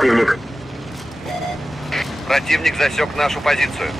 противник. Противник засек нашу позицию.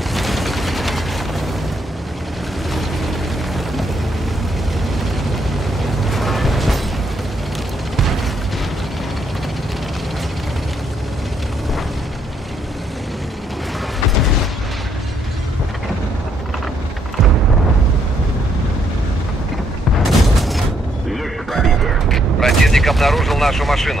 Обнаружил нашу машину.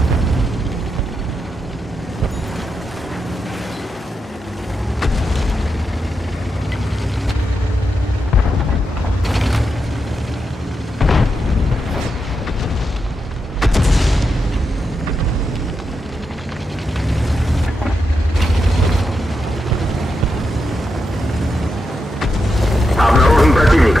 Обнаружен противник.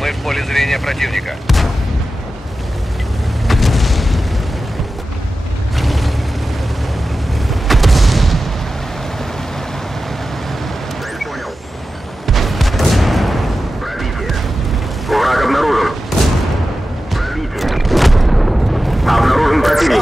Мы в поле зрения противника. Цель понял. Пробитие. Враг обнаружен. Пробитие. Обнаружен противник.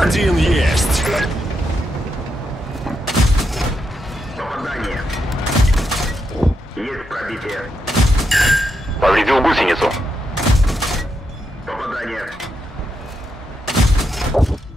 Один есть. Попадание. Есть пробитие. Повредил гусеницу. Попадание.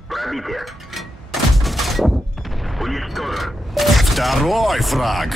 Пробитие. Уничтожен. Второй фраг.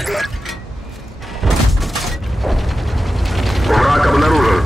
Враг обнаружен.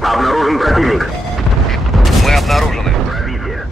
Обнаружен противник. Мы обнаружены. Пробитие.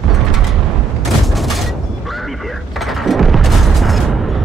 Пробитие.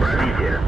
Пробитие.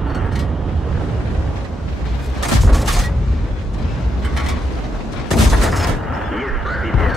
Есть пробитие.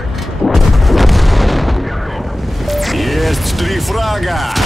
Готов. Есть три фрага.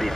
Есть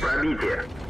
пробитие.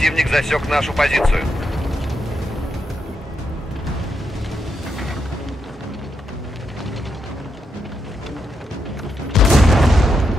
Противник засек нашу позицию.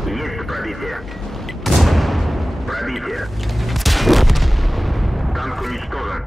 Есть пробитие. Пробитие. Танк уничтожен.